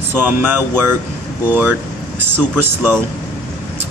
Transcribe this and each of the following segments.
So I'm at work, bored, super slow.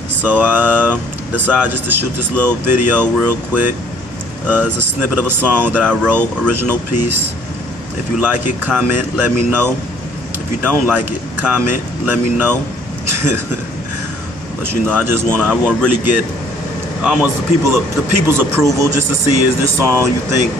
So I uh, decided just to shoot this little video real quick. Uh, it's a snippet of a song that I wrote, original piece. If you like it, comment, let me know. If you don't like it, comment, let me know. but you know, I just wanna, I wanna really get almost the people, the people's approval, just to see is this song you think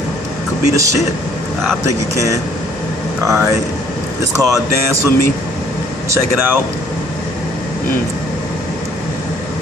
could be the shit. I think it can. All right. It's called Dance With Me. Check it out. Mm.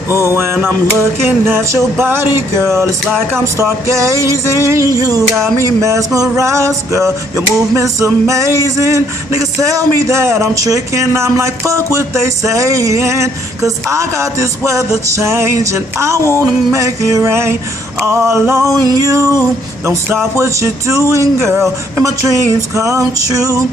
Oh, when I'm looking at your body, girl, it's like I'm stargazing. You got me mesmerized, girl. Your movement's amazing. Niggas tell me that I'm tricking. I'm like, fuck what they saying. Cause I got this weather change and I wanna make it rain all on you. Don't stop what you're doing, girl. And my dreams come true.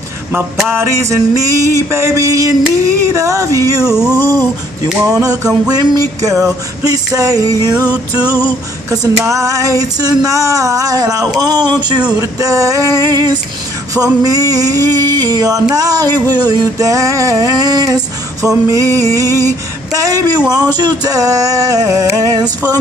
My body's in need, baby, in need of you. You wanna come with me, girl? please say you do. Cause tonight, tonight, I want you to dance for me. All night, will you dance for me? Baby, won't you dance for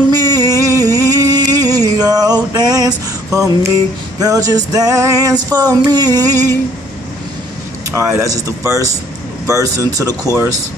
me? Girl, dance for me. Girl, just dance for me. Alright, that's just the first verse into the chorus.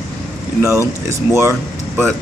You know, it's more, but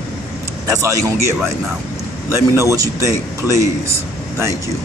that's all you're going to get right now. Let me know what you think, please. Thank you.